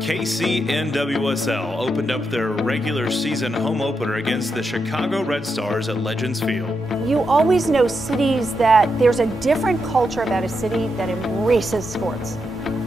KCNWSL opened up their regular season home opener against the Chicago Red Stars at Legends Field. You always know cities that there's a different culture about a city that embraces sports.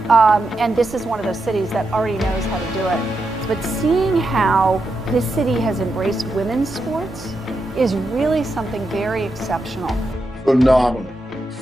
Um, and this is one of those cities that already knows how to do it. But seeing how this city has embraced women's sports is really something very exceptional. Phenomenal,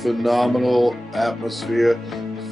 phenomenal atmosphere,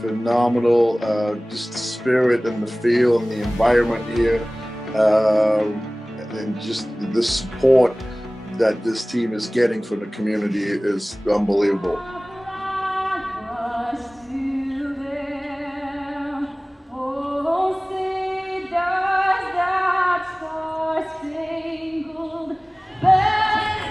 phenomenal uh, just the spirit and the feel and the environment here, uh, and just the support that this team is getting from the community is unbelievable.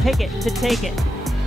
Pickett to take it.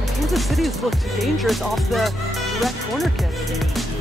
Kansas City has looked dangerous off the direct corner kick.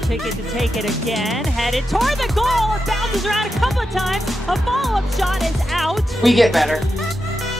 Pickett to take it again, headed toward the goal. It bounces around a couple of times. A follow-up shot is out. We get better.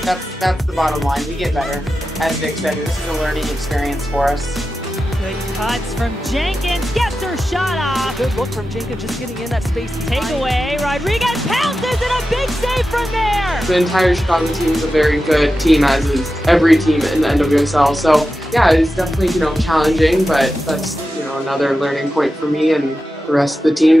That's that's the bottom line. We get better. As Vic said, this is a learning experience for us. Good cuts from Jenkins. Gets her shot off. Good look from Jenkins just getting in that space. Takeaway. Rodriguez pounces and a big save from there. The entire Chicago team is a very good team, as is every team in the NWSL. So yeah, it's definitely you know challenging, but that's you know another learning point for me and the rest of the team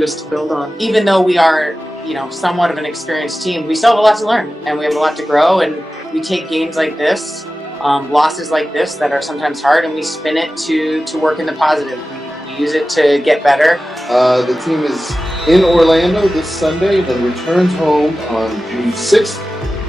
just to build on. Even though we are you know somewhat of an experienced team, we still have a lot to learn and we have a lot to grow. And we take games like this um, losses like this that are sometimes hard and we spin it to to work in the positive. We, use it to get better. Uh, the team is in Orlando this Sunday, then returns home on June 6th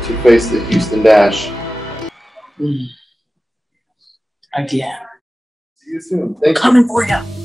to face the Houston Dash. Mm. Again. See you soon. Thank Coming you. for you.